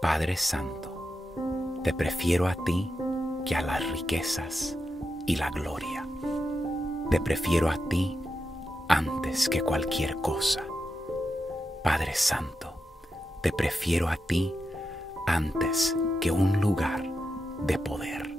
Padre Santo, te prefiero a ti que a las riquezas y la gloria. Te prefiero a ti antes que cualquier cosa. Padre Santo, te prefiero a ti antes que un lugar de poder,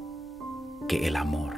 que el amor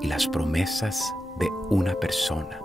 y las promesas de una persona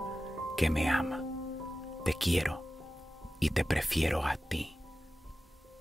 que me ama. Te quiero y te prefiero a ti.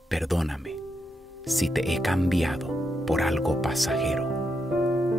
Perdóname si te he cambiado por algo pasajero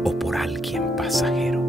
o por alguien pasajero.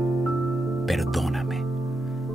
Perdóname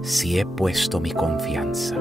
si he puesto mi confianza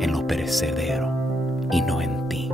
en lo perecedero y no en ti,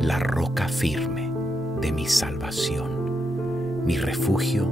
la roca firme de mi salvación, mi refugio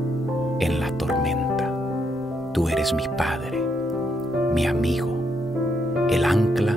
en la tormenta. Tú eres mi Padre, mi amigo, el ancla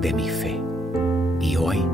de mi fe. Hoy,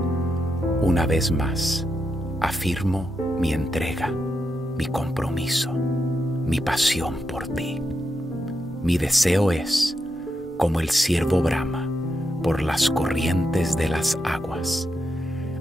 una vez más, afirmo mi entrega, mi compromiso, mi pasión por ti. Mi deseo es, como el siervo brama, por las corrientes de las aguas,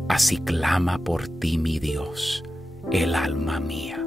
así clama por ti mi Dios, el alma mía.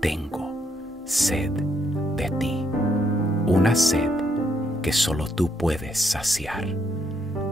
Tengo sed de ti, una sed que solo tú puedes saciar,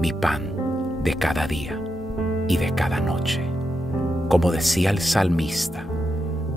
mi pan de cada día y de cada noche. Como decía el salmista,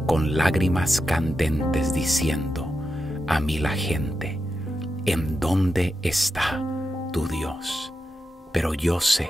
con lágrimas candentes diciendo a mí la gente, ¿en dónde está tu Dios? Pero yo sé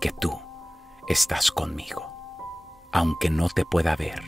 que tú estás conmigo. Aunque no te pueda ver,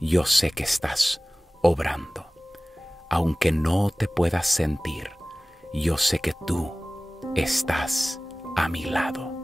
yo sé que estás obrando. Aunque no te puedas sentir, yo sé que tú estás a mi lado.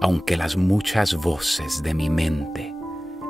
Aunque las muchas voces de mi mente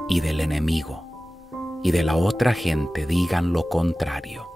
y del enemigo y de la otra gente digan lo contrario,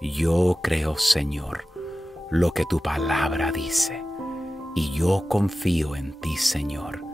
yo creo, Señor, lo que tu palabra dice. Y yo confío en ti, Señor,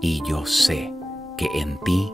y yo sé que en ti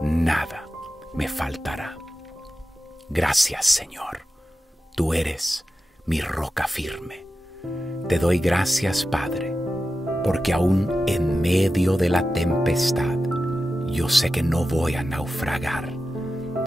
nada me faltará. Gracias, Señor. Tú eres mi roca firme. Te doy gracias, Padre, porque aún en medio de la tempestad, yo sé que no voy a naufragar.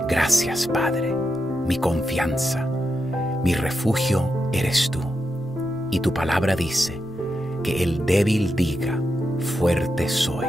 Gracias, Padre, mi confianza, mi refugio eres tú. Y tu palabra dice que el débil diga, fuerte soy.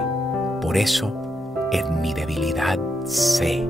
Por eso, en mi debilidad sé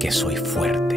que soy fuerte.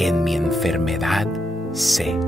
En mi enfermedad sé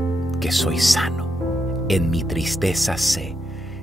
que soy sano. En mi tristeza sé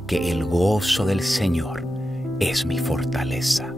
que el gozo del Señor es mi fortaleza.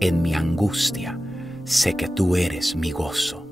En mi angustia sé que tú eres mi gozo.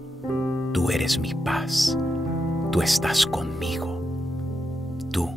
Tú eres mi paz tú estás conmigo. Tú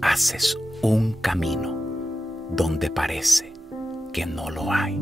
haces un camino donde parece que no lo hay.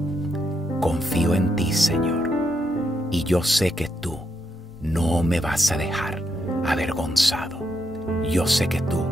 Confío en ti, Señor, y yo sé que tú no me vas a dejar avergonzado. Yo sé que tú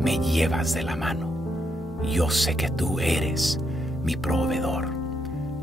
me llevas de la mano. Yo sé que tú eres mi proveedor.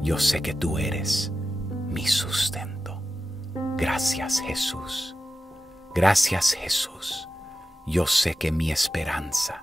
Yo sé que tú eres mi sustento. Gracias, Jesús. Gracias Jesús. Yo sé que mi esperanza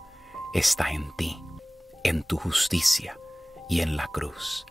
está en ti, en tu justicia y en la cruz.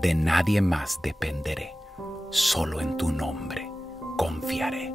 De nadie más dependeré, solo en tu nombre confiaré.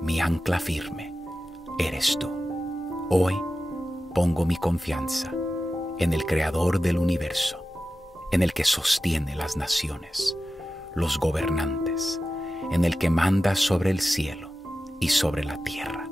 Mi ancla firme eres tú. Hoy pongo mi confianza en el Creador del universo, en el que sostiene las naciones, los gobernantes, en el que manda sobre el cielo y sobre la tierra.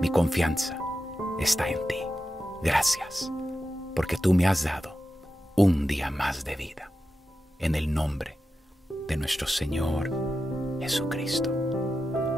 Mi confianza está en ti. Gracias, porque tú me has dado un día más de vida. En el nombre de nuestro Señor Jesucristo.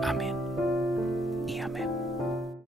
Amén y amén.